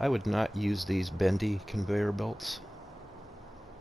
I would not use these bendy conveyor belts.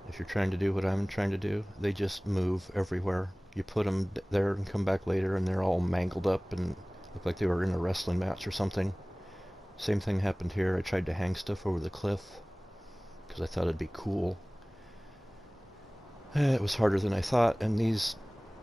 If you're trying to do what I'm trying to do, they just move everywhere. You put them there and come back later and they're all mangled up and look like they were in a wrestling match or something. Same thing happened here. I tried to hang stuff over the cliff because I thought it'd be cool. Eh, It was harder than I thought, and these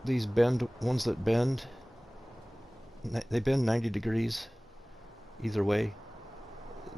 these bend ones that bend, they bend 90 degrees either way.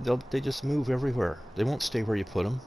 They'll they just move everywhere. They won't stay where you put them.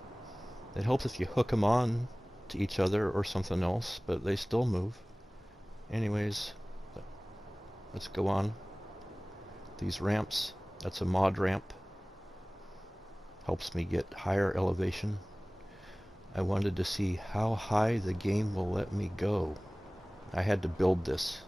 It helps if you hook them on to each other or something else, but they still move. Anyways, let's go on. These ramps, that's a mod ramp. Helps me get higher elevation. I wanted to see how high the game will let me go. I had to build this,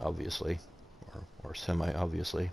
obviously, or, or semi-obviously.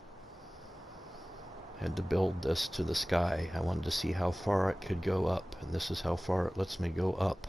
Had to build this to the sky. I wanted to see how far it could go up, and this is how far it lets me go up.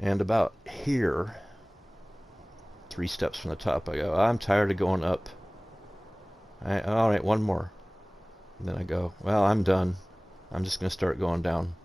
And about here, three steps from the top, I go, I'm tired of going up. I, all right, one more. And then I go, well, I'm done. I'm just going to start going down.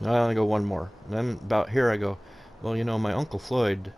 I only go one more. And then about here I go, well, you know, my Uncle Floyd,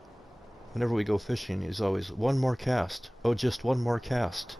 whenever we go fishing, he's always, one more cast. Oh, just one more cast.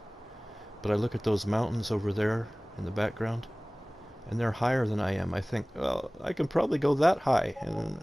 But I look at those mountains over there in the background, and they're higher than I am. I think, well, I can probably go that high, and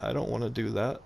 I don't want to do that.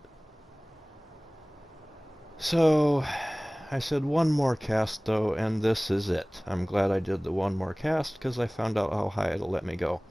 So, I said one more cast though, and this is it. I'm glad I did the one more cast because I found out how high it'll let me go.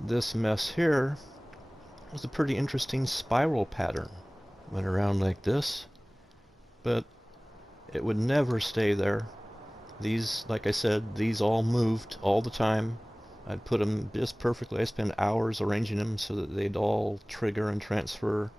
This mess here was a pretty interesting spiral pattern. Went around like this, but it would never stay there. These, like I said, these all moved all the time. I'd put them just perfectly. I spent hours arranging them so that they'd all trigger and transfer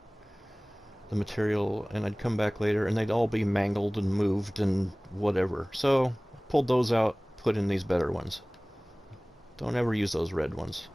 the material and I'd come back later and they'd all be mangled and moved and whatever. So pulled those out, put in these better ones. Don't ever use those red ones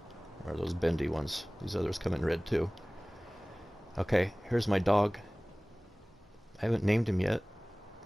or those bendy ones. These others come in red too. Okay, here's my dog. I haven't named him yet.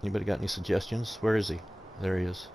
Anybody got any suggestions? Where is he? There he is.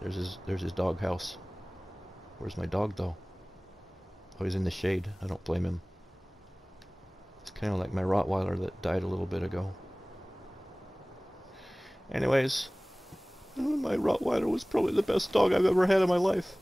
There's his there's his dog house. Where's my dog though? Oh, he's in the shade. I don't blame him. It's kind of like my Rottweiler that died a little bit ago. Anyways, my Rottweiler was probably the best dog I've ever had in my life.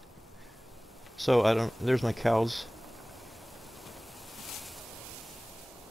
So I don't. There's my cows.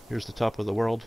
Here's the top of the world.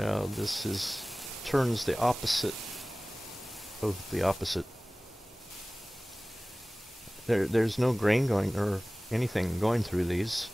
Uh, this is turns the opposite of the opposite. There, there's no grain going or anything going through these,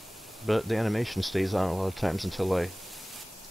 but the animation stays on a lot of times until I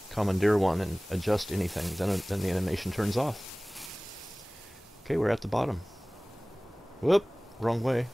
commandeer one and adjust anything. Then, then the animation turns off. Okay, we're at the bottom. Whoop, wrong way.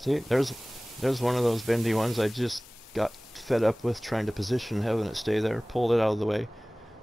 See, there's there's one of those bendy ones I just got fed up with trying to position, having it stay there, pulled it out of the way.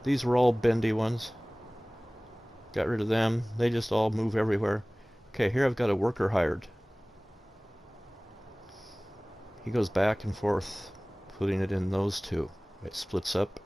These were all bendy ones. Got rid of them. They just all move everywhere. Okay, here I've got a worker hired. He goes back and forth, putting it in those two. It splits up,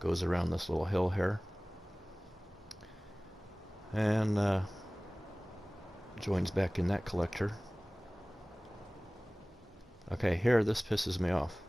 goes around this little hill here, and uh, joins back in that collector. Okay, here, this pisses me off.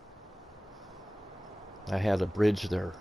I had a bridge there,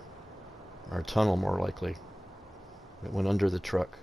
or a tunnel more likely. It went under the truck.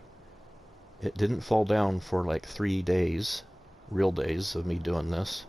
It didn't fall down for like three days, real days of me doing this.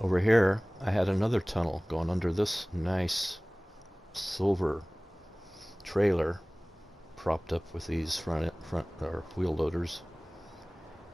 Over here, I had another tunnel going under this nice silver trailer propped up with these front front or wheel loaders.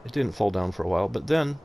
It didn't fall down for a while, but then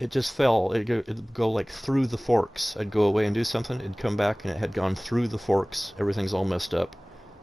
it just fell. It'd go, it'd go like through the forks. I'd go away and do something. It'd come back and it had gone through the forks. Everything's all messed up.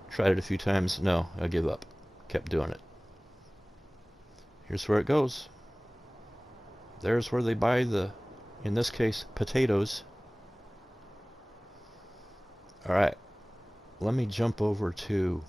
Tried it a few times. No, I give up. Kept doing it. Here's where it goes. There's where they buy the, in this case, potatoes. Alright. Let me jump over to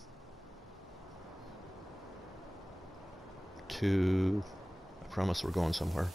to I promise we're going somewhere.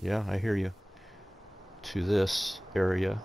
Yeah, I hear you. To this area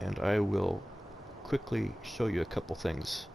and I will quickly show you a couple things.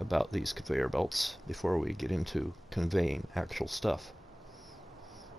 about these conveyor belts before we get into conveying actual stuff.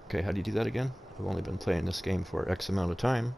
Okay, how do you do that again? I've only been playing this game for X amount of time.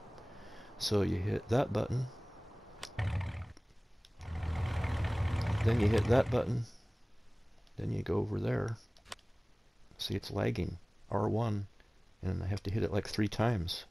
So you hit that button. Then you hit that button. Then you go over there. See, it's lagging. R1. And I have to hit it like three times.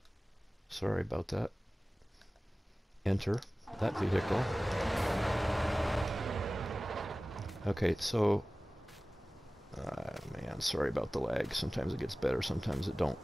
Sorry about that. Enter that vehicle. Okay, so... Uh, man, sorry about the lag. Sometimes it gets better, sometimes it don't.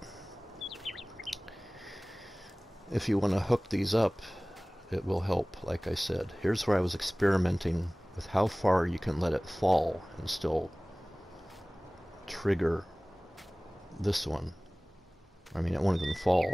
If you want to hook these up, it will help, like I said. Here's where I was experimenting with how far you can let it fall and still trigger this one. I mean, it won't even fall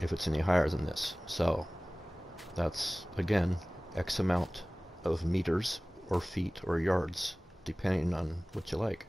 if it's any higher than this. So, that's, again, X amount of meters or feet or yards, depending on what you like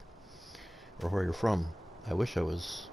or where you're from. I wish I was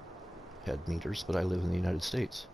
had meters, but I live in the United States.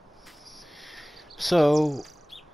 So,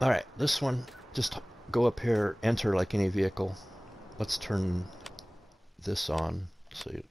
alright, this one, just go up here, enter like any vehicle. Let's turn this on, so you,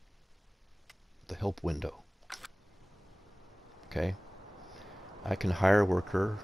the help window. Okay. I can hire a worker.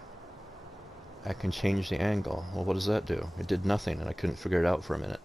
I can change the angle. Well, what does that do? It did nothing, and I couldn't figure it out for a minute.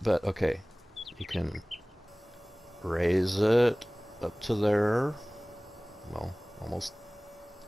But, okay. You can raise it up to there. Well, almost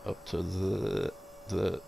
up to the the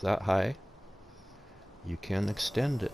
that high you can extend it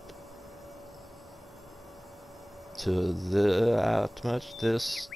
to that much this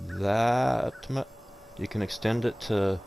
that much you can extend it to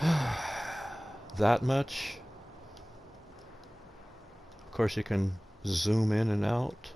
that much of course you can zoom in and out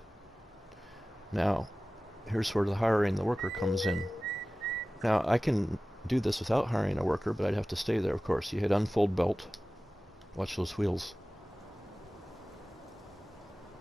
now here's where the hiring the worker comes in now I can do this without hiring a worker, but I'd have to stay there, of course. You hit unfold belt. Watch those wheels.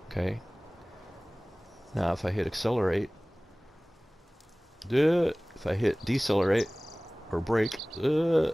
Okay. Now, if I hit accelerate, duh, if I hit decelerate or brake, uh,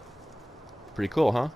pretty cool, huh?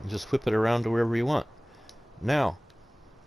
And just whip it around to wherever you want. Now,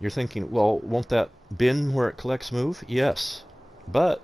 you're thinking, well, won't that bin where it collects move? Yes, but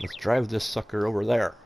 let's drive this sucker over there.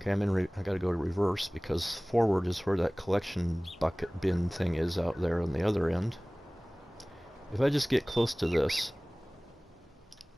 Okay, I'm in. I got to go to reverse because forward is where that collection bucket bin thing is out there on the other end. If I just get close to this,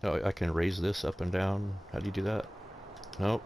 oh, I can raise this up and down. How do you do that? Nope.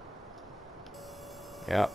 Yeah.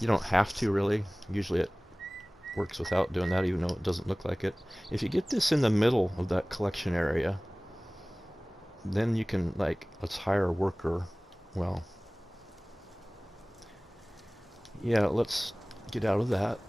You don't have to really. Usually it works without doing that, even though it doesn't look like it. If you get this in the middle of that collection area, then you can like let's hire a worker well, yeah, let's get out of that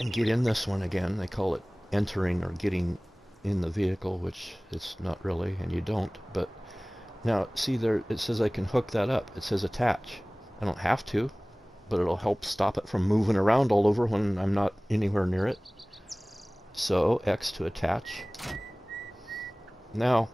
and get in this one again. They call it entering or getting in the vehicle, which it's not really, and you don't. But now, see there, it says I can hook that up. It says attach. I don't have to, but it'll help stop it from moving around all over when I'm not anywhere near it. So, X to attach. Now,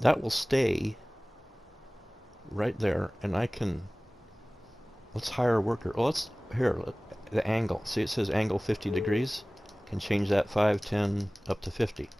that will stay right there, and I can, let's hire a worker. Oh, let's, here, the angle. See it says angle 50 degrees? Can change that 5, 10, up to 50.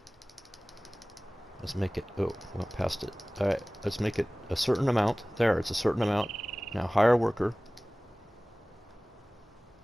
Let's make it, oh, went past it. Alright, let's make it a certain amount. There, it's a certain amount. Now hire worker.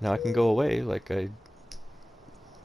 Now I can go away like I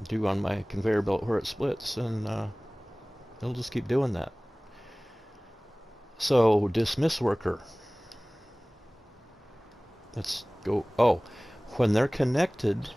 do on my conveyor belt where it splits, and uh, it'll just keep doing that. So dismiss worker. Let's go. Oh, when they're connected,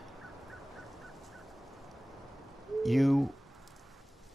you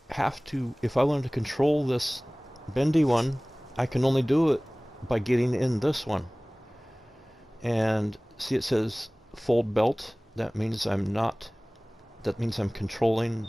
have to, if I wanted to control this bendy one, I can only do it by getting in this one. And see it says fold belt. That means I'm not, that means I'm controlling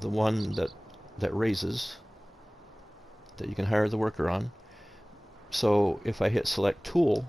the one that, that raises that you can hire the worker on. So if I hit select tool,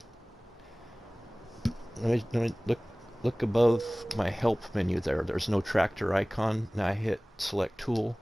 let me, let me look look above my help menu there. There's no tractor icon. Now I hit select tool.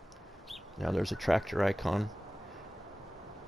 Now there's a tractor icon.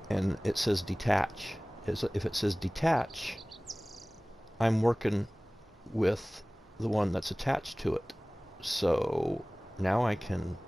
And it says detach. If it says detach, I'm working with the one that's attached to it. So now I can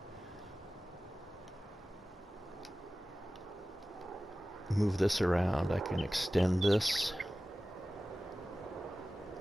move this around. I can extend this.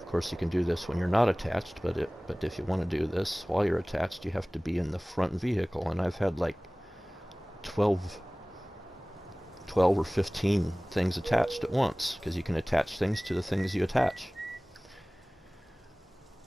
Course, you can do this when you're not attached, but it, but if you want to do this while you're attached, you have to be in the front vehicle. And I've had like 12, 12 or 15 things attached at once, because you can attach things to the things you attach.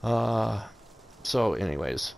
Uh, so anyways,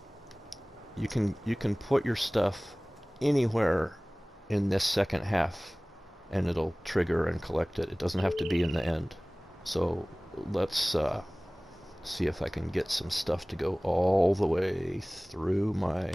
you can you can put your stuff anywhere in this second half and it'll trigger and collect it. It doesn't have to be in the end. So let's uh, see if I can get some stuff to go all the way through my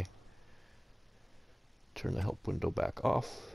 turn the help window back off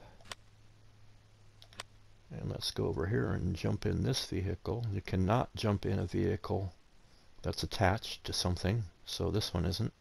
and let's go over here and jump in this vehicle. You cannot jump in a vehicle that's attached to something, so this one isn't.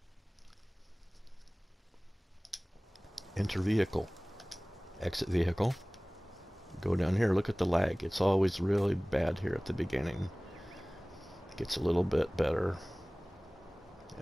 Enter vehicle. Exit vehicle. Go down here, look at the lag. It's always really bad here at the beginning. Gets a little bit better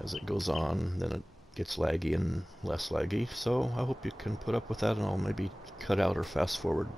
as it goes on, then it gets laggy and less laggy. So I hope you can put up with that and I'll maybe cut out or fast forward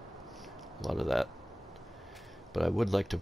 a lot of that. But I would like to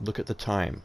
look at the time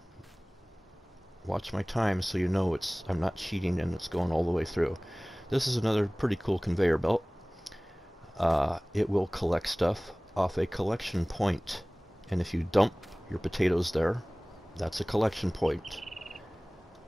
watch my time so you know it's I'm not cheating and it's going all the way through. This is another pretty cool conveyor belt. Uh, it will collect stuff off a collection point and if you dump your potatoes there that's a collection point.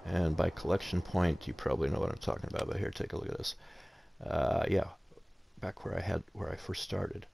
and by collection point you probably know what I'm talking about but here take a look at this uh, yeah back where I had where I first started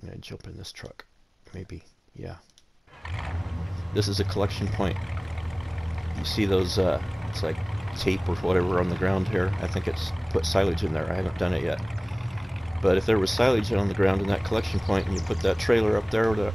And I'm gonna jump in this truck maybe yeah this is a collection point you see those, uh, it's like tape or whatever on the ground here. I think it's put silage in there. I haven't done it yet. But if there was silage on the ground in that collection point and you put that trailer up there that,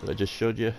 that I just showed you,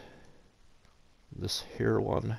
this here one.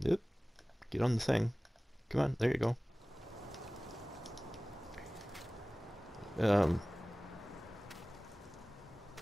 Yep. Get on the thing. Come on, there you go. Um,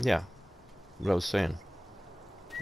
yeah, what I was saying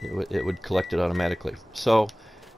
it, it would collect it automatically. So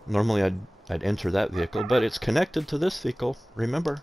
normally I'd, I'd enter that vehicle, but it's connected to this vehicle. Remember,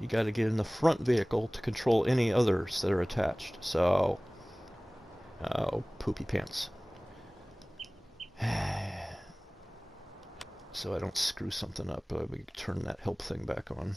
you got to get in the front vehicle to control any others that are attached. So, oh, poopy pants. so I don't screw something up, uh, we turn that help thing back on.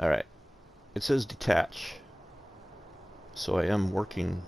Alright, it says detach. So I am working,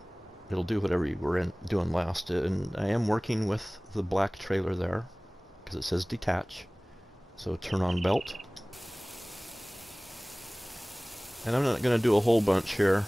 it'll do whatever you were in, doing last, and I am working with the black trailer there, because it says detach. So turn on belt. And I'm not going to do a whole bunch here,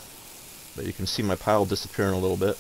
but you can see my pile disappearing a little bit.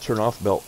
Turn off belt.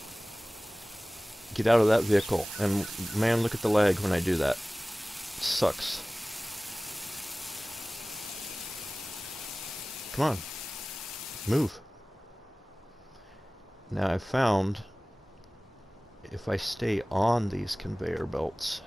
Get out of that vehicle. And man, look at the lag when I do that. It sucks. Come on. Move. Now I've found if I stay on these conveyor belts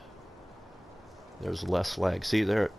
there's less lag. See there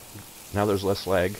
now there's less lag.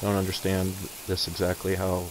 Don't understand this exactly how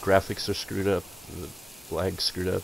graphics are screwed up, the lag screwed up.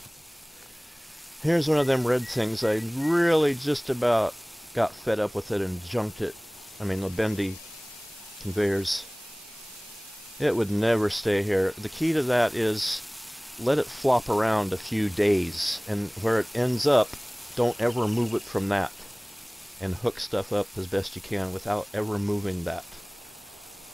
Here's one of them red things. I really just about got fed up with it and junked it. I mean the bendy conveyors. It would never stay here. The key to that is let it flop around a few days and where it ends up don't ever move it from that and hook stuff up as best you can without ever moving that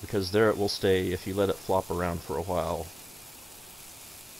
because there it will stay if you let it flop around for a while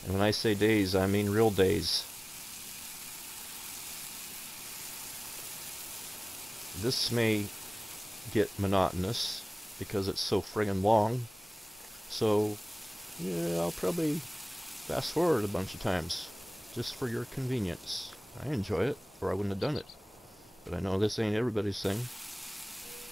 and when I say days I mean real days this may get monotonous because it's so friggin' long. So, yeah, I'll probably fast forward a bunch of times just for your convenience. I enjoy it, or I wouldn't have done it. But I know this ain't everybody's thing.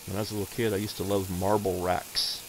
When I was a little kid, I used to love marble racks.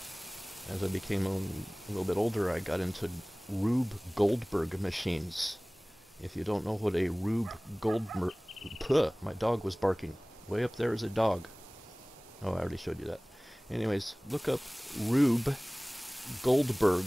As I became a little bit older, I got into Rube Goldberg machines. If you don't know what a Rube Goldberg... Puh, my dog was barking. Way up there is a dog. Oh, I already showed you that. Anyways, look up Rube Goldberg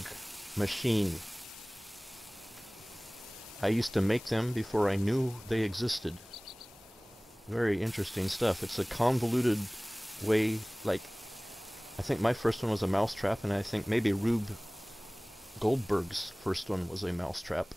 machine. I used to make them before I knew they existed. Very interesting stuff. It's a convoluted way, like, I think my first one was a mousetrap, and I think maybe Rube Goldberg's first one was a mousetrap.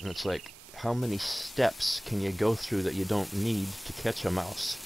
And it's like, how many steps can you go through that you don't need to catch a mouse?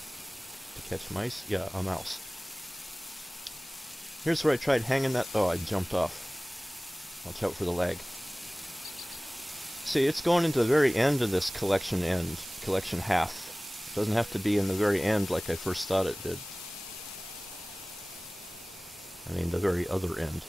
To catch mice? Yeah, a mouse. Here's where I tried hanging that... Oh, I jumped off. Watch out for the lag. See, it's going into the very end of this collection end, collection half. It doesn't have to be in the very end like I first thought it did. I mean, the very other end,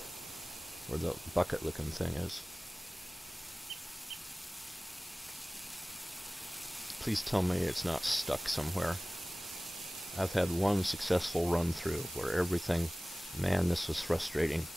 where the bucket-looking thing is. Please tell me it's not stuck somewhere. I've had one successful run through where everything, man, this was frustrating.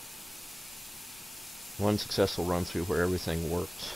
One successful run through where everything worked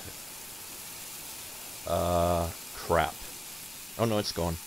uh, crap. Oh no, it's gone.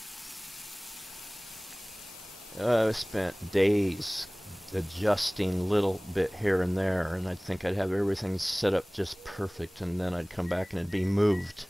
Uh, I spent days adjusting little bit here and there, and I'd think I'd have everything set up just perfect, and then I'd come back and it'd be moved.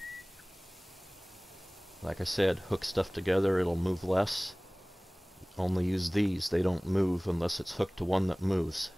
Like I said, hook stuff together, it'll move less. Only use these, they don't move unless it's hooked to one that moves.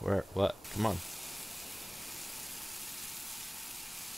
Where? What? Come on.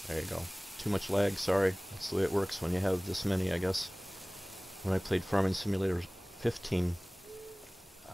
There you go. Too much lag, sorry. That's the way it works when you have this many, I guess. When I played Farming Simulator 15,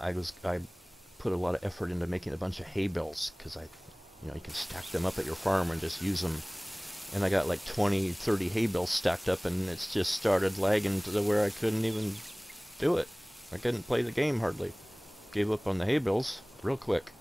I was I put a lot of effort into making a bunch of hay bales because I, you know, you can stack them up at your farm and just use them. And I got like 20, 30 hay bales stacked up, and it's just started lagging to where I couldn't even do it. I couldn't play the game hardly. Gave up on the hay bales real quick.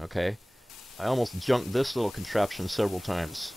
Okay. I almost junked this little contraption several times.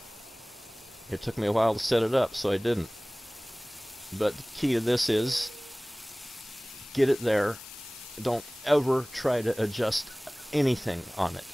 It took me a while to set it up, so I didn't. But the key to this is get it there. Don't ever try to adjust anything on it.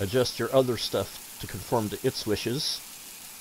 Adjust your other stuff to conform to its wishes.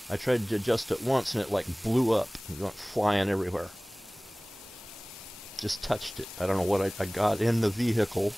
I tried to adjust it once and it like blew up and went flying everywhere. Just touched it. I don't know what I, I got in the vehicle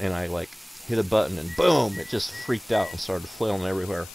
and I like hit a button and boom, it just freaked out and started flailing everywhere.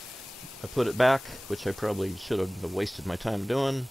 I put it back, which I probably should have wasted my time doing,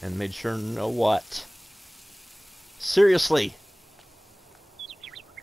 and made sure no what. Seriously!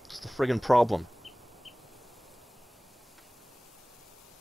It's the friggin' problem?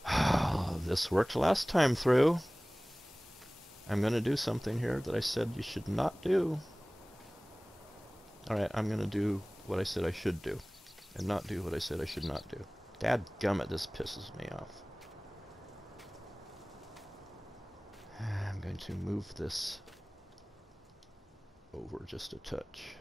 this worked last time through. I'm to do something here that I said you should not do. Alright, I'm to do what I said I should do and not do what I said I should not do. Dad gummit, this pisses me off. I'm going to move this over just a touch.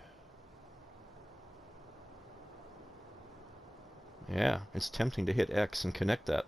Yeah, it's tempting to hit X and connect that.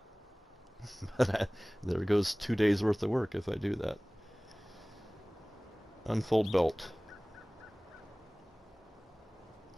but I, there goes two days worth of work if I do that. Unfold belt.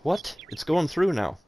What? It's going through now.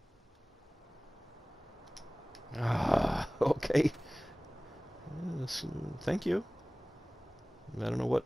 Ah, okay. Thank you. I don't know what,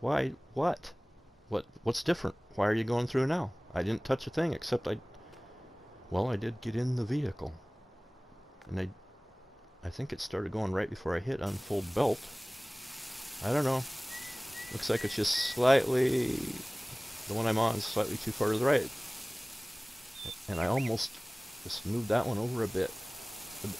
why, what, what, what's different? Why are you going through now? I didn't touch a thing except I, well, I did get in the vehicle. And I, I think it started going right before I hit unfold belt. I don't know. Looks like it's just slightly, the one I'm on is slightly too far to the right. And I almost just moved that one over a bit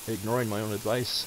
ignoring my own advice.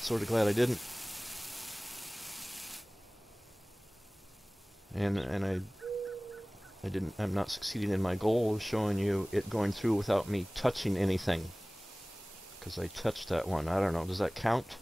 Sort of glad I didn't. And and I I didn't I'm not succeeding in my goal of showing you it going through without me touching anything. Because I touched that one. I don't know. Does that count?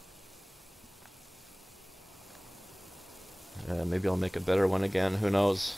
Uh, maybe I'll make a better one again. Who knows?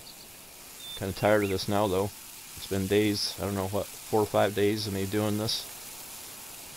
Kind of tired of this now, though. It's been days. I don't know what, four or five days of me doing this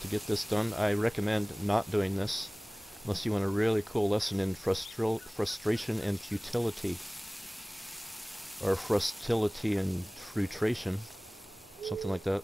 to get this done. I recommend not doing this unless you want a really cool lesson in frustra frustration and futility or frustility and frustration something like that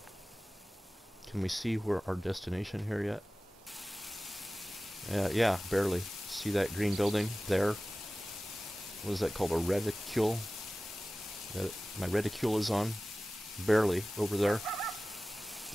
can we see where our destination here yet Uh, yeah, barely. See that green building there? What is that called? A reticule? my reticule is on. Barely. Over there.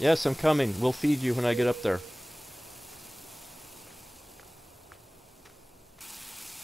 Yes, I'm coming. We'll feed you when I get up there.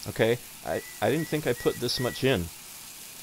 Okay, I, I didn't think I put this much in.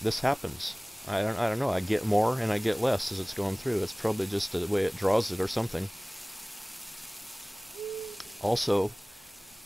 This happens. I don't, I don't know, I get more and I get less as it's going through. It's probably just the way it draws it or something. Also,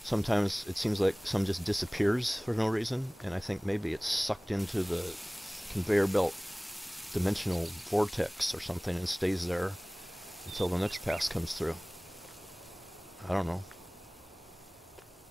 sometimes it seems like some just disappears for no reason, and I think maybe it's sucked into the conveyor belt dimensional vortex or something and stays there until the next pass comes through. I don't know.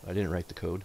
I didn't write the code.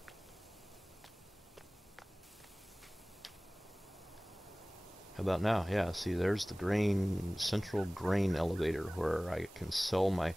How about now? Yeah, see there's the grain, central grain elevator where I can sell my...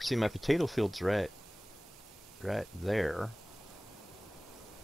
See, my potato field's right, right there.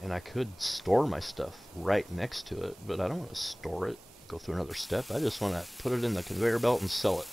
And I could store my stuff right next to it, but I don't want to store it, go through another step. I just want to put it in the conveyor belt and sell it.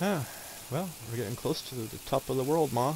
Ah, well, we're getting close to the top of the world, Ma.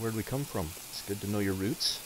Where'd we come from? It's good to know your roots.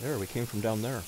There, we came from down there.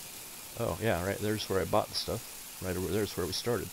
Oh, yeah, right, there's where I bought the stuff. Right over there's where we started.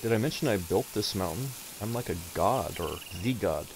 Did I mention I built this mountain? I'm like a god, or the god.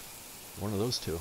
One of those two.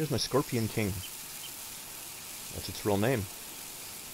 Here's my Scorpion King. That's its real name.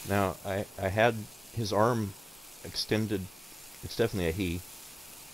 Now, I, I had his arm extended, it's definitely a he,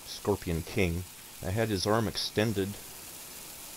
Scorpion King. I had his arm extended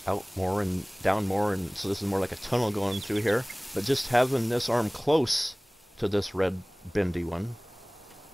out more and down more, and so this is more like a tunnel going through here. But just having this arm close to this red bendy one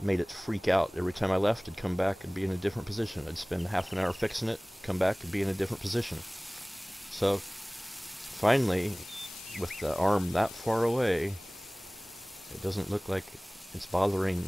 made it freak out. Every time I left, it'd come back and be in a different position. I'd spend half an hour fixing it, come back and be in a different position. So finally, with the arm that far away, it doesn't look like it's bothering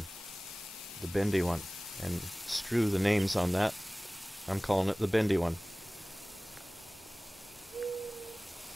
the bendy one. And screw the names on that. I'm calling it the bendy one.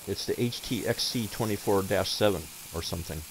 It's the HTXC24-7 or something.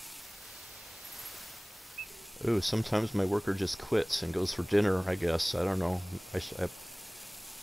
Ooh, sometimes my worker just quits and goes for dinner, I guess. I don't know. I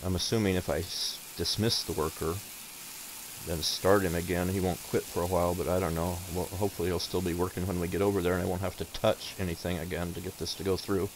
am assuming if I dismiss the worker, then start him again. He won't quit for a while, but I don't know. Well, hopefully he'll still be working when we get over there and I won't have to touch anything again to get this to go through.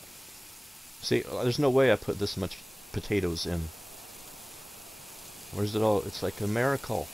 See, uh, there's no way I put this much potatoes in. Where's it all? It's like a miracle.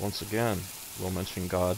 Once again, we'll mention God.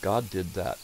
God did that.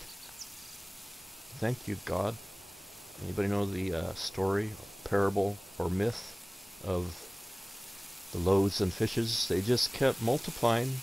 Thank you, God. Anybody know the uh, story, parable, or myth of the loaves and fishes, they just kept multiplying.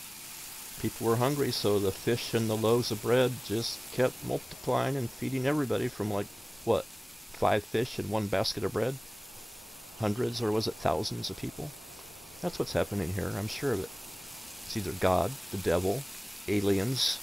People were hungry, so the fish and the loaves of bread just kept multiplying and feeding everybody from like, what, five fish and one basket of bread? Hundreds, or was it thousands of people? That's what's happening here, I'm sure of it. It's either God, the devil, aliens,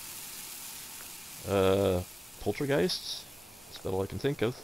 uh, poltergeists. That's about all I can think of.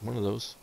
One of those.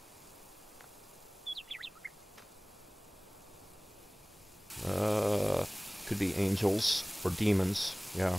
Uh, could be angels or demons. Yeah.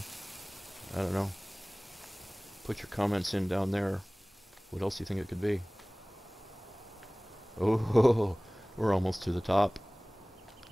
I don't know. Put your comments in down there. What else do you think it could be? Oh, we're almost to the top.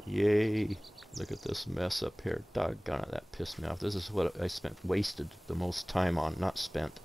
Yay. Look at this mess up here. Doggone it, that pissed me off. This is what I spent, wasted the most time on. Not spent.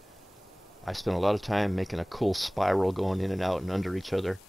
I spent a lot of time making a cool spiral going in and out and under each other.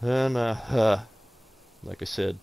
And, uh, uh like I said,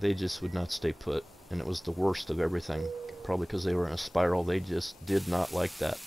they just would not stay put, and it was the worst of everything. Probably because they were in a spiral, they just did not like that.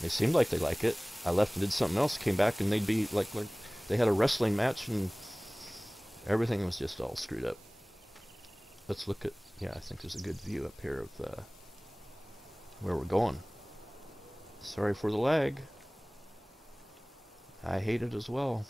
They seemed like they like it. I left and did something else, came back, and they'd be like, like they had a wrestling match, and everything was just all screwed up. Let's look at, yeah, I think there's a good view up here of uh, where we're going. Sorry for the lag. I hate it as well.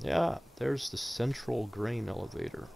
Yeah, there's the central grain elevator.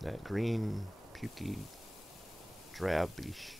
That green, pukey, drabish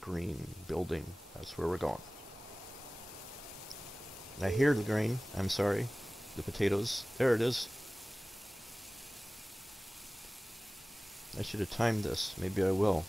green building. That's where we're going. I hear the grain. I'm sorry. The potatoes. There it is. I should have timed this. Maybe I will.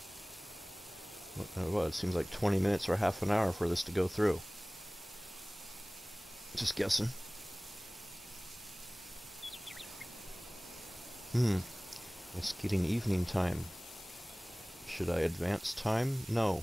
Well, uh, it seems like 20 minutes or half an hour for this to go through. Just guessing. Hmm. It's getting evening time. Should I advance time? No.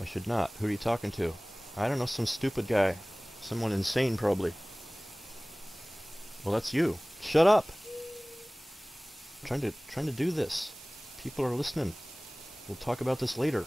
I should not. Who are you talking to? I don't know, some stupid guy. Someone insane, probably. Well, that's you. Shut up! I'm trying to trying to do this. People are listening. We'll talk about this later.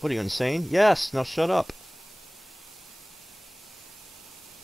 What are you insane? Yes. Now shut up.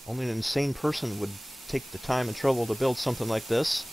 Only an insane person would take the time and trouble to build something like this.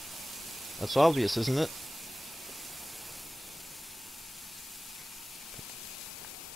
That's obvious, isn't it?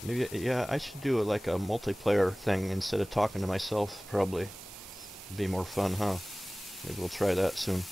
Maybe, yeah, I should do a, like a multiplayer thing instead of talking to myself, probably. Be more fun, huh? Maybe we'll try that soon.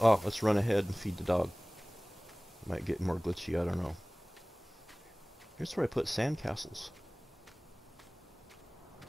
Oh, let's run ahead and feed the dog. Might get more glitchy, I don't know. Here's where I put sandcastles.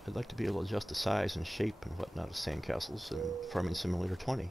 I'd like to be able to adjust the size and shape and whatnot of sandcastles in Farming Simulator 20.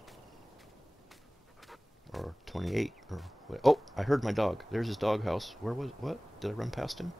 Or 28, or... Wait, oh, I heard my dog. There's his doghouse. Where was... what? Did I run past him?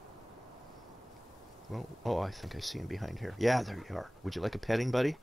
Well, oh, I think I see him behind here. Yeah, there you are. Would you like a petting, buddy?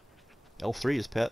L3 is pet.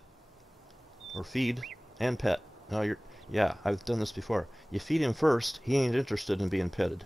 Or feed. And pet. No, you're... Yeah, I've done this before. You feed him first, he ain't interested in being petted.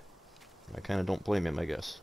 I kind of don't blame him, I guess.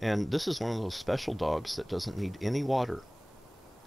And this is one of those special dogs that doesn't need any water.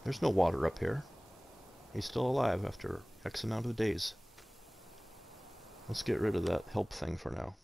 There's no water up here. He's still alive after X amount of days. Let's get rid of that help thing for now.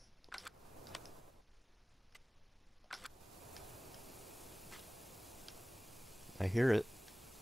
I hear it.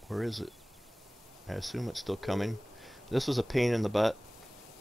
Where is it? I assume it's still coming. This was a pain in the butt.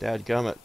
Dadgummit.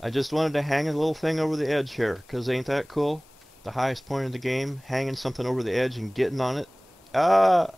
I just wanted to hang a little thing over the edge here, because ain't that cool? The highest point of the game, hanging something over the edge and getting on it. Ah!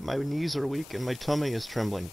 My knees are weak and my tummy is trembling.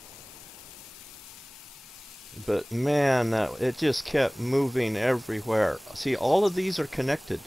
But man, that, it just kept moving everywhere. See, all of these are connected.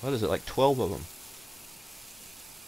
What is it, like 12 of them?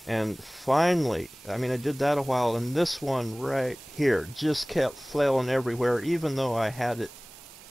And finally, I mean, I did that a while, and this one right here just kept flailing everywhere, even though I had it,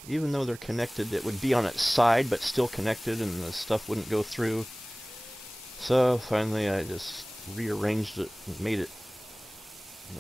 even though they're connected, it would be on its side, but still connected, and the stuff wouldn't go through. So finally, I just rearranged it made it,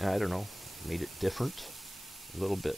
I don't know, made it different, a little bit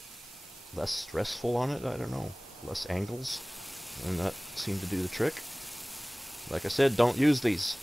less stressful on it, I don't know, less angles, and that seemed to do the trick. Like I said, don't use these.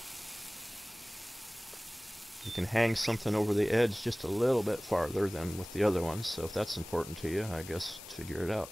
You can hang something over the edge just a little bit farther than with the other ones, so if that's important to you, I guess figure it out.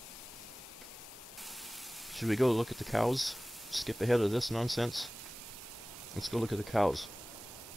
Should we go look at the cows? Skip ahead of this nonsense? Let's go look at the cows.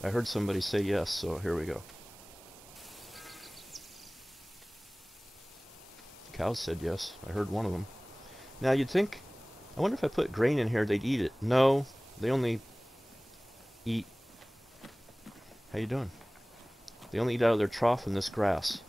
I heard somebody say yes, so here we go. The cows said yes. I heard one of them. Now you'd think, I wonder if I put grain in here, they'd eat it. No, they only eat how you doing? They only eat out of their trough in this grass.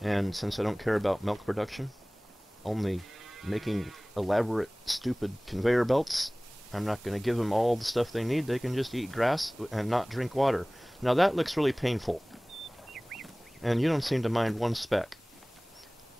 And since I don't care about milk production, only making elaborate, stupid conveyor belts, I'm not going to give them all the stuff they need. They can just eat grass and not drink water. Now that looks really painful. And you don't seem to mind one speck.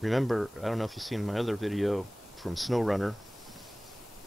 Remember, I don't know if you've seen my other video from SnowRunner,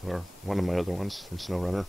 or one of my other ones from SnowRunner,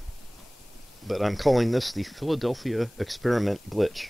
but I'm calling this the Philadelphia Experiment Glitch.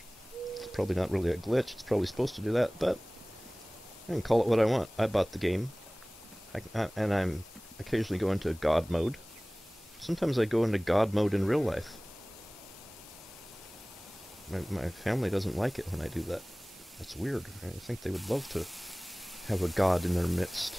It's probably not really a glitch, it's probably supposed to do that, but I can call it what I want. I bought the game, I, I, and I'm occasionally go into God mode. Sometimes I go into God mode in real life. My, my family doesn't like it when I do that. That's weird. I think they would love to have a God in their midst.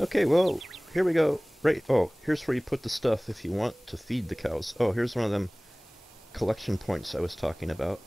Okay, well, here we go. Right, oh, here's where you put the stuff if you want to feed the cows. Oh, here's one of them collection points I was talking about.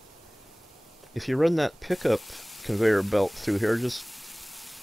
If you run that pickup conveyor belt through here, just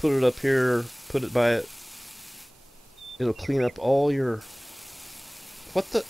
put it up here, put it by it. It'll clean up all your... What the...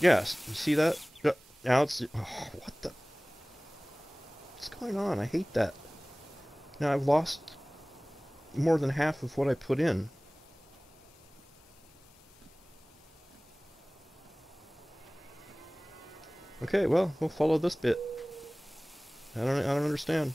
Yes, you see that? Now it's... Oh, what the... What's going on? I hate that. Now I've lost more than half of what I put in. Okay, well, we'll follow this bit. I don't, I don't understand.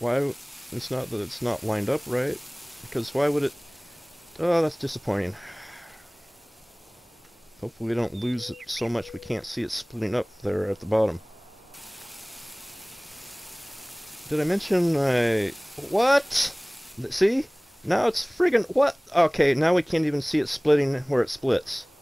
Why, it's not that it's not lined up right, because why would it, oh, that's disappointing. Hopefully we don't lose it so much we can't see it splitting up there at the bottom. Did I mention I... What? See? Now it's friggin... What? Okay, now we can't even see it splitting where it splits.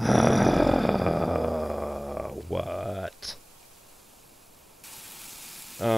Ah. what?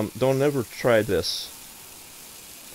Um, don't ever try this.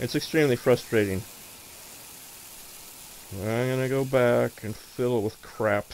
It's extremely frustrating. I'm gonna go back and fill it with crap.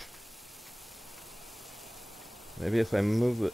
Maybe if I move it...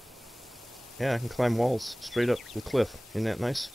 Yeah, I can climb walls straight up the cliff. Isn't that nice?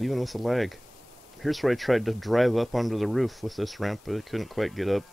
Even with the lag. Here's where I tried to drive up onto the roof with this ramp, but I couldn't quite get up.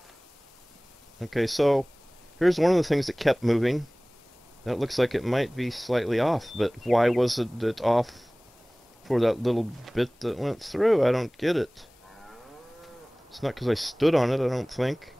Okay, so here's one of the things that kept moving. That looks like it might be slightly off, but why was it, it off for that little bit that went through. I don't get it. It's not because I stood on it, I don't think.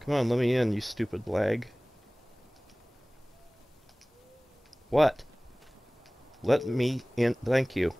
Come on, let me in, you stupid lag. What? Let me in. Thank you.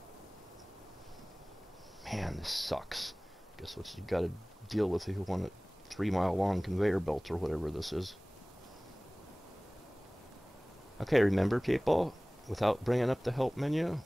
Man, this sucks. Guess what you gotta deal with if you want a three mile long conveyor belt or whatever this is. Okay, remember people, without bringing up the help menu?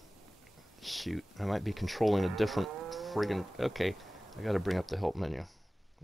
Shoot, I might be controlling a different friggin... Okay, I gotta bring up the help menu.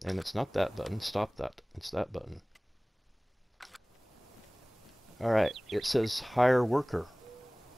And it's not that button, stop that. It's that button. Alright, it says hire worker.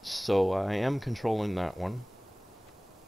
So I am controlling that one.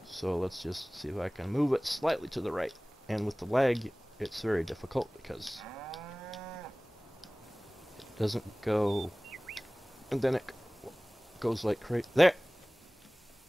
So let's just see if I can move it slightly to the right. And with the lag, it's very difficult because it doesn't go... And then it goes like crazy. There!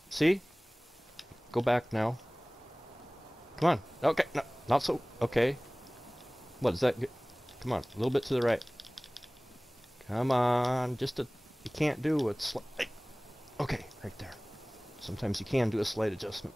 See? Go back now. Come on. Okay, no, not so... Okay. What is that? Come on, a little bit to the right. Come on, just a... You can't do a slight... Okay, right there. Sometimes you can do a slight adjustment.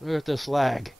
Look at this lag.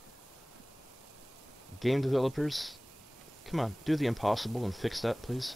Game developers, come on, do the impossible and fix that, please.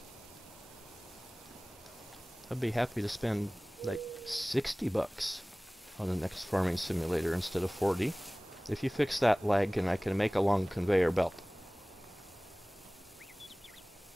I'd be happy to spend like 60 bucks on the next farming simulator instead of 40. If you fix that lag and I can make a long conveyor belt.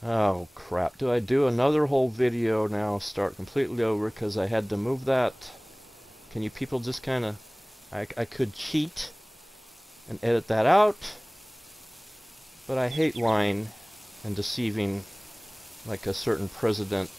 Oh crap, do I do another whole video now, start completely over because I had to move that? Can you people just kind of... I, I could cheat and edit that out, but I hate lying and deceiving like a certain president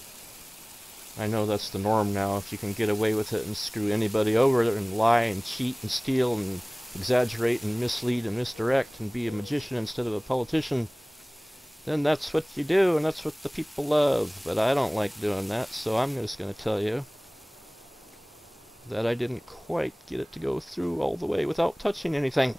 I know that's the norm now. If you can get away with it and screw anybody over and lie and cheat and steal and exaggerate and mislead and misdirect and be a magician instead of a politician, then that's what you do and that's what the people love. But I don't like doing that, so I'm just going to tell you that I didn't quite get it to go through all the way without touching anything.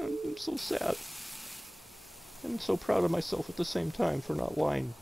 I'm so sad. I'm so proud of myself at the same time for not lying.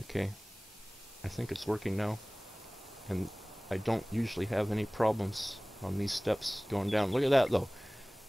Okay, I think it's working now. And I don't usually have any problems on these steps going down. Look at that though.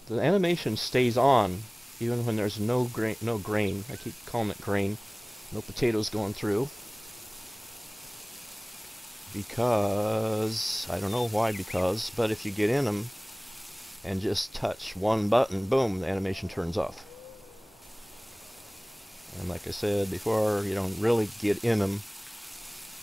The animation stays on even when there's no grain, no grain. I keep calling it grain. No potatoes going through. Because, I don't know why because, but if you get in them and just touch one button, boom, the animation turns off. And like I said before, you don't really get in them,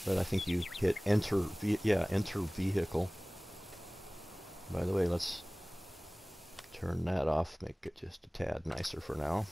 but I think you hit enter, yeah, enter vehicle. By the way, let's turn that off, make it just a tad nicer for now.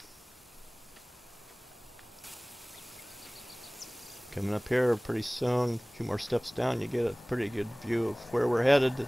Coming up here pretty soon, a few more steps down, you get a pretty good view of where we're headed.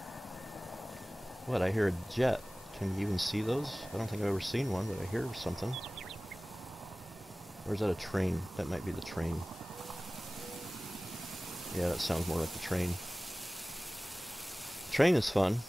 What, I hear a jet. Can you even see those? I don't think I've ever seen one, but I hear something. Or is that a train? That might be the train. Yeah, that sounds more like the train. train is fun.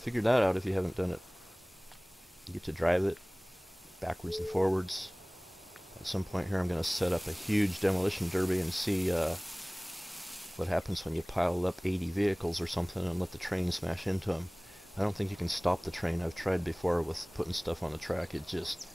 Figure that out if you haven't done it. You get to drive it backwards and forwards. At some point here I'm going to set up a huge demolition derby and see uh, what happens when you pile up 80 vehicles or something and let the train smash into them. I don't think you can stop the train. I've tried before with putting stuff on the track. It just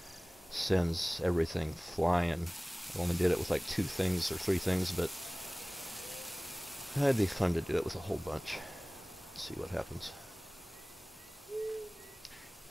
sends everything flying. I only did it with like two things or three things, but it'd be fun to do it with a whole bunch. see what happens.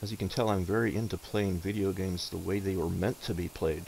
As you can tell, I'm very into playing video games the way they were meant to be played.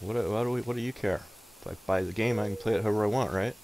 What, what, do we, what do you care? If I buy the game, I can play it however I want, right?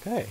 Okay.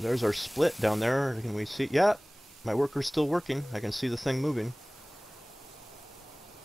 There's our split down there. Can we see? Yeah, my worker's still working. I can see the thing moving.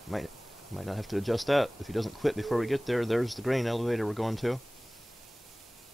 Might might not have to adjust that if he doesn't quit before we get there. There's the grain elevator we're going to.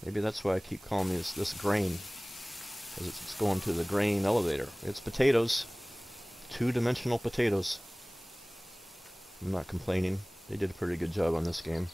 Maybe that's why I keep calling this this grain, because it's going to the grain elevator. It's potatoes, two-dimensional potatoes. I'm not complaining. They did a pretty good job on this game.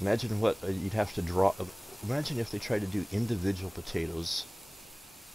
Imagine what uh, you'd have to draw. Uh, imagine if they tried to do individual potatoes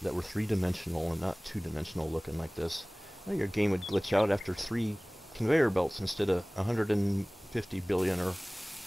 that were three-dimensional and not two-dimensional looking like this. Well, your game would glitch out after three conveyor belts instead of 150 billion, or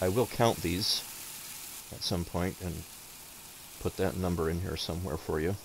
I will count these at some point and put that number in here somewhere for you.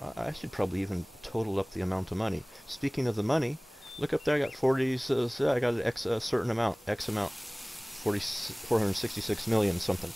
Uh, I should probably even total up the amount of money. Speaking of the money, look up there, I got 40, so I got an X, a certain amount, X amount, 40, 466 million something.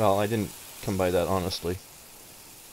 Well, I didn't come by that honestly.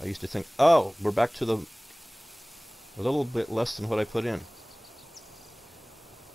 I used to think, oh, we're back to the, a little bit less than what I put in.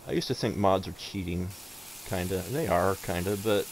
I used to think mods are cheating, kinda. They are, kinda, but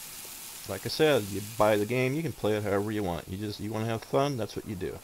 like I said, you buy the game, you can play it however you want. You just, you want to have fun, that's what you do.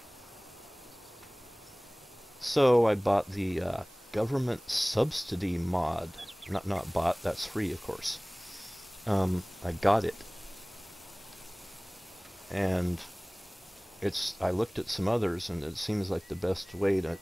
So I bought the uh, government subsidy mod. Not not bought, that's free of course. Um, I got it. And it's I looked at some others and it seems like the best way to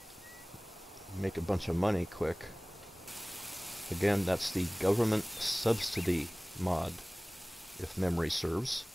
make a bunch of money quick. Again, that's the government subsidy mod, if memory serves.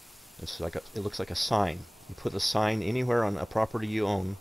It's like a, it looks like a sign. You put a sign anywhere on a property you own,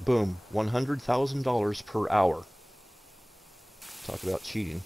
boom, $100,000 per hour. Talk about cheating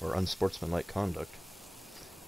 or unsportsmanlike conduct.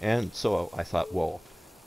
And so I thought, well,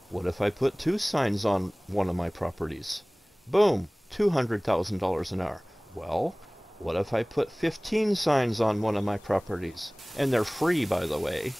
what if I put two signs on one of my properties? Boom, $200,000 an hour. Well, what if I put 15 signs on one of my properties? And they're free, by the way.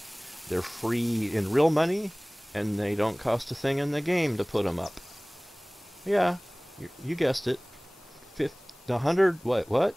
They're free in real money, and they don't cost a thing in the game to put them up. Yeah, you, you guessed it. Fifth, 100, what, what?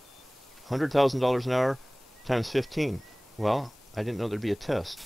$100,000 an hour, times 15. Well, I didn't know there'd be a test,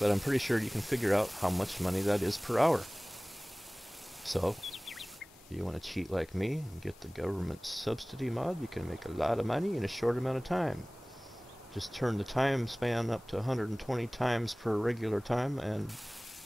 but I'm pretty sure you can figure out how much money that is per hour. So, if you want to cheat like me and get the government subsidy mod, you can make a lot of money in a short amount of time. Just turn the time span up to 120 times per regular time, and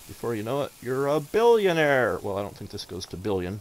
before you know it, you're a billionaire! Well, I don't think this goes to billion,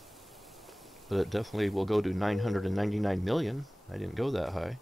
but it definitely will go to 999 million. I didn't go that high.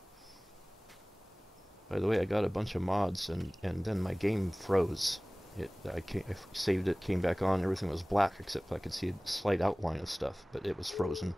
By the way, I got a bunch of mods, and, and then my game froze. It, I, came, I saved it, came back on, everything was black, except I could see a slight outline of stuff, but it was frozen.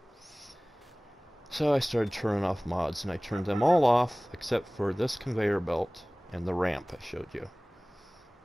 So I started turning off mods, and I turned them all off, except for this conveyor belt and the ramp I showed you.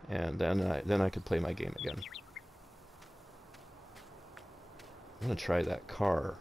And then I, then I could play my game again. I'm going to try that car,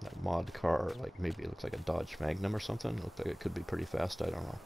that mod car, like maybe it looks like a Dodge Magnum or something. Looks like it could be pretty fast, I don't know.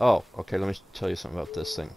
Oh, okay, let me tell you something about this thing.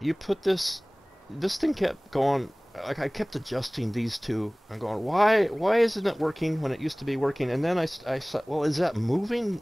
You put this, this thing kept going, like I kept adjusting these two. I'm going, why, why isn't it working when it used to be working? And then I, I saw, well, is that moving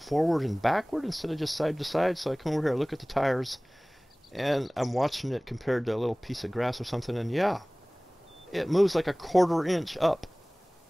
forward and backward instead of just side to side? So I come over here, look at the tires, and I'm watching it compared to a little piece of grass or something, and yeah, it moves like a quarter inch up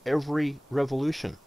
every revolution.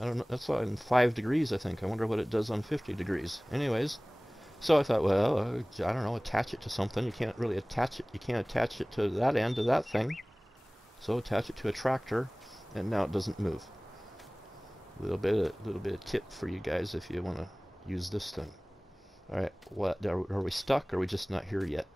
I don't know, that's on 5 degrees, I think. I wonder what it does on 50 degrees. Anyways, so I thought, well, uh, I don't know, attach it to something. You can't really attach it. You can't attach it to that end of that thing. So attach it to a tractor, and now it doesn't move. A little bit, a little bit of tip for you guys if you want to use this thing. All right, what are, are we stuck? Or are we just not here yet?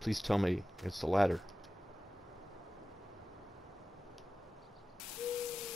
Please tell me it's the ladder.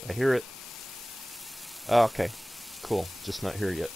I hear it. Oh, okay. Cool. Just not here yet.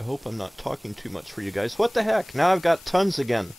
I hope I'm not talking too much for you guys. What the heck? Now I've got tons again.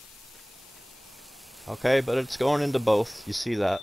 Okay, but it's going into both. You see that.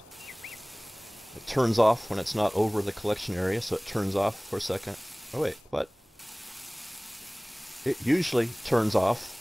It turns off when it's not over the collection area, so it turns off for a second. Oh wait, what? It usually turns off.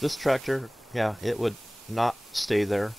This tractor, yeah, it would not stay there.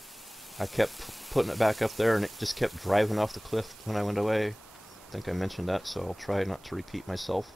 I kept putting it back up there and it just kept driving off the cliff when I went away. I think I mentioned that, so I'll try not to repeat myself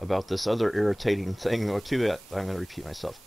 about this other irritating thing, or two, I'm going to repeat myself.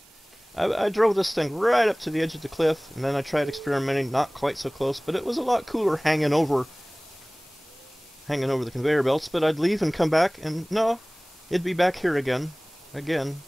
I, I, drove this thing right up to the edge of the cliff, and then I tried experimenting, not quite so close, but it was a lot cooler hanging over hanging over the conveyor belts, but I'd leave and come back, and no, it'd be back here again. Again.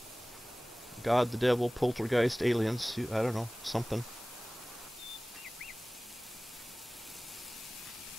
God, the devil, poltergeist, aliens, I don't know, something.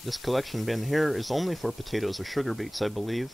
This collection bin here is only for potatoes or sugar beets, I believe.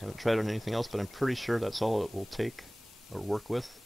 Haven't tried on anything else, but I'm pretty sure that's all it will take or work with.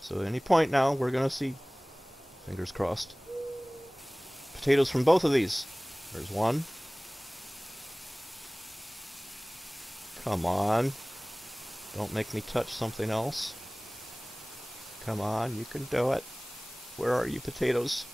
So at any point now, we're going to see, fingers crossed, potatoes from both of these. There's one. Come on. Don't make me touch something else. Come on, you can do it. Where are you, potatoes?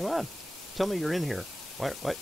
Come on. Tell me you're in here. What? What?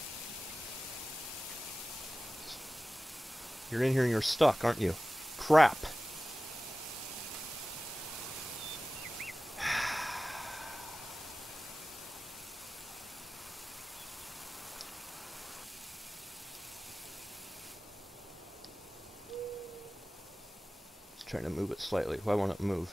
You're in here and you're stuck, aren't you? Crap. trying to move it slightly. Why won't it move?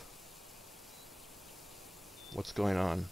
What's going on?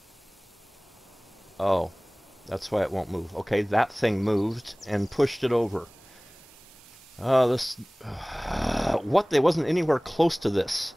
Oh, that's why it won't move. Okay, that thing moved and pushed it over. Oh, this... Uh, what? They wasn't anywhere close to this.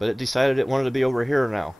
But it decided it wanted to be over here now.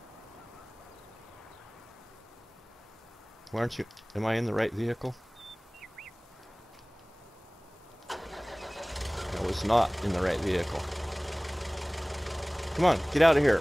Why aren't you... Am I in the right vehicle? I was not in the right vehicle. Come on, get out of here.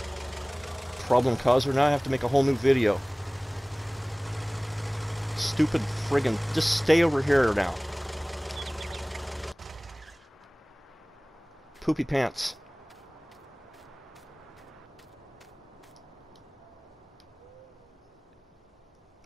Problem causer, now I have to make a whole new video. Stupid friggin' just stay over here now. Poopy pants.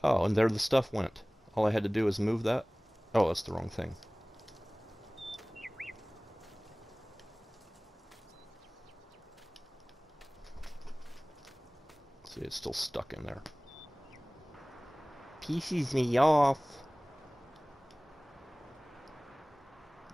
Oh, and there the stuff went. All I had to do was move that. Oh, that's the wrong thing. See, it's still stuck in there. Pieces me off.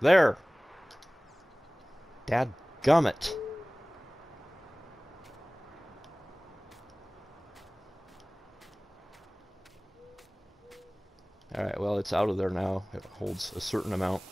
There! Dad gummit. Alright, well, it's out of there now. It holds a certain amount.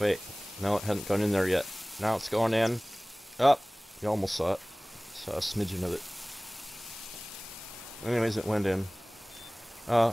Wait, no, it hadn't gone in there yet. Now it's going in. Up. Oh, you almost saw it. Saw a smidgen of it. Anyways, it went in. Uh,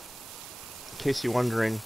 in case you're wondering,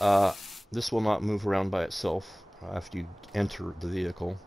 uh, this will not move around by itself after you enter the vehicle.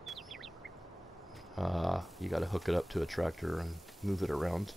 Uh, you got to hook it up to a tractor and move it around.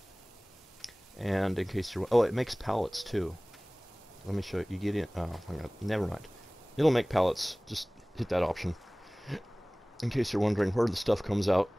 And in case you're... Oh, it makes pallets too. Let me show you. You get in... Oh, gonna, never mind. It'll make pallets. Just hit that option. In case you're wondering where the stuff comes out,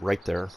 right there.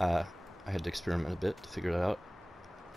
Uh, I had to experiment a bit to figure that out.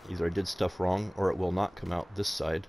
Either I did stuff wrong, or it will not come out this side.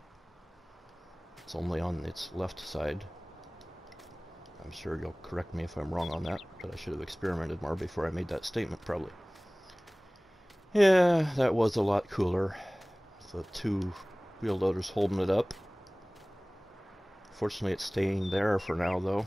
It's only on its left side. I'm sure you'll correct me if I'm wrong on that, but I should have experimented more before I made that statement, probably. Yeah, that was a lot cooler. The two wheel loaders holding it up. Fortunately, it's staying there for now, though.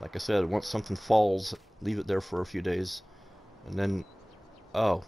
Like I said, once something falls, leave it there for a few days. And then, oh.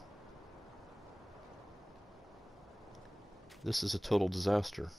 This is a total disaster.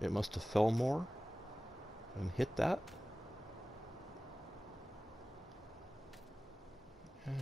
It must have fell more and hit that. Yeah.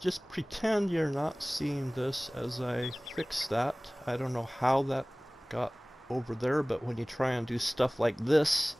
Just pretend you're not seeing this as I fix that. I don't know how that got over there, but when you try and do stuff like this,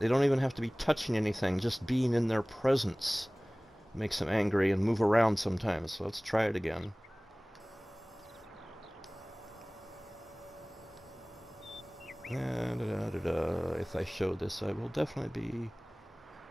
they don't even have to be touching anything, just being in their presence makes them angry and move around sometimes. So let's try it again. Uh, da, da, da, if I show this, I will definitely be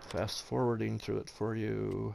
fast forwarding through it for you.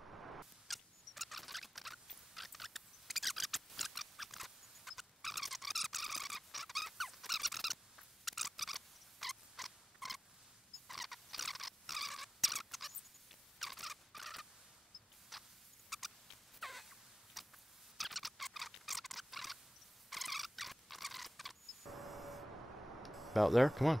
About there? Come on.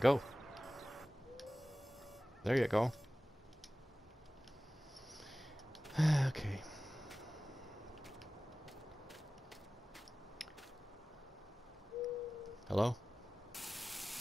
Go. There you go. okay. Hello?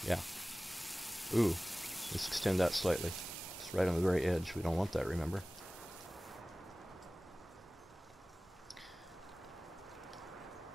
Yeah. Ooh. Let's extend that slightly. It's right on the very edge. We don't want that, remember?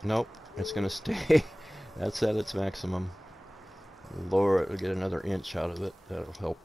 Nope. It's going to stay. That's at its maximum lower it, to get another inch out of it. That'll help.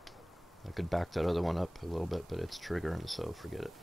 I could back that other one up a little bit, but it's triggering, so forget it.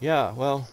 Yeah, well,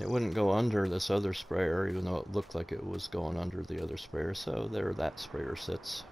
it wouldn't go under this other sprayer, even though it looked like it was going under the other sprayer, so there that sprayer sits.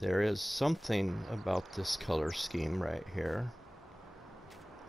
There is something about this color scheme right here.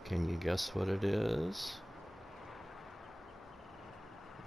Can you guess what it is?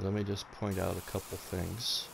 Let me just point out a couple things.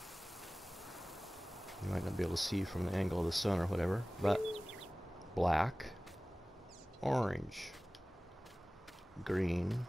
You might not be able to see from the angle of the sun or whatever, but black, orange, green,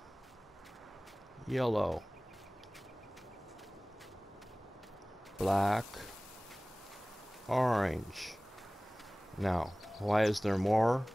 yellow, black, orange. Now, why is there more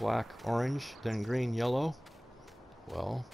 black, orange than green, yellow? Well,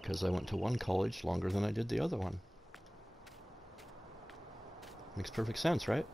because I went to one college longer than I did the other one. Makes perfect sense, right?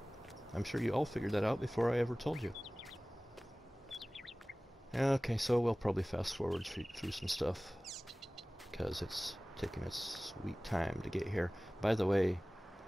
I'm sure you all figured that out before I ever told you. Okay, so we'll probably fast forward through some stuff because it's taking its sweet time to get here. By the way,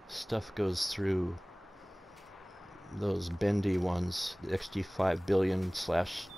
stuff goes through those bendy ones, the XG5 billion slash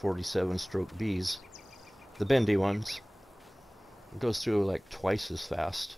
47 stroke Bs, the bendy ones, it goes through like twice as fast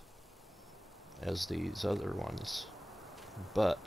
as these other ones, but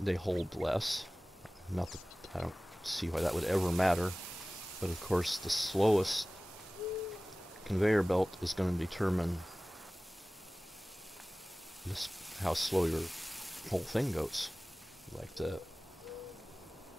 they hold less. Not that I don't see why that would ever matter, but of course the slowest conveyor belt is going to determine this, how slow your whole thing goes. Like the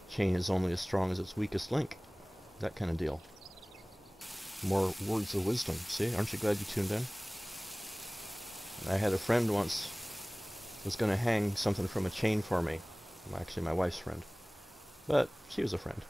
chain is only as strong as its weakest link. That kind of deal more words of wisdom. See, aren't you glad you tuned in? I had a friend once was going to hang something from a chain for me. Actually, my wife's friend. But she was a friend.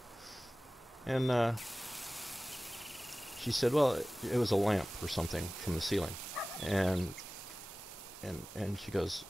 And uh, she said, well, it, was a lamp or something from the ceiling. And and and she goes,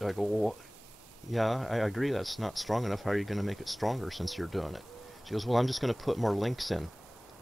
I go, well, yeah, I agree that's not strong enough. How are you going to make it stronger since you're doing it? She goes, well, I'm just going to put more links in.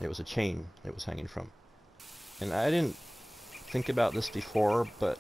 It was a chain it was hanging from. And I didn't think about this before, but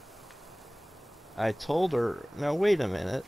I told her, now wait a minute.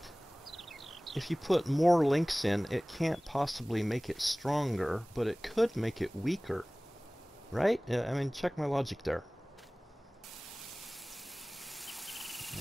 If you put more links in, it can't possibly make it stronger, but it could make it weaker. Right? I mean, check my logic there.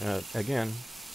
Uh, again,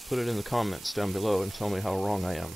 put it in the comments down below and tell me how wrong I am.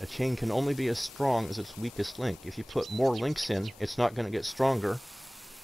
A chain can only be as strong as its weakest link. If you put more links in, it's not going to get stronger,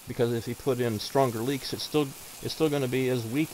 because if you put in stronger links, it's still it's still going to be as weak.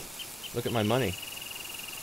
Look at my money.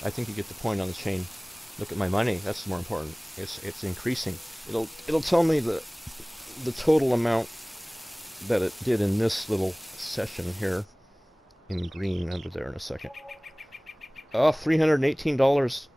I think you get the point on the chain. Look at my money. That's more important. It's it's increasing. It'll it'll tell me the the total amount that it did in this little session here in green under there in a second. Ah, oh, $318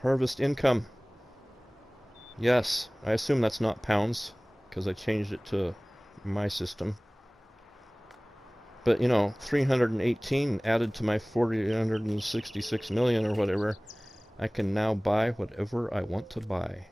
harvest income. Yes, I assume that's not pounds, because I changed it to my system. But, you know, 318 added to my 466 million or whatever, I can now buy whatever I want to buy.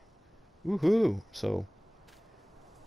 Woohoo! So,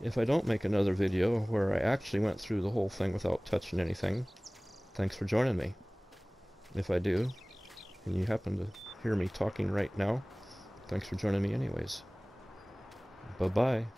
if I don't make another video where I actually went through the whole thing without touching anything, thanks for joining me. If I do, and you happen to hear me talking right now, thanks for joining me anyways. Bye-bye.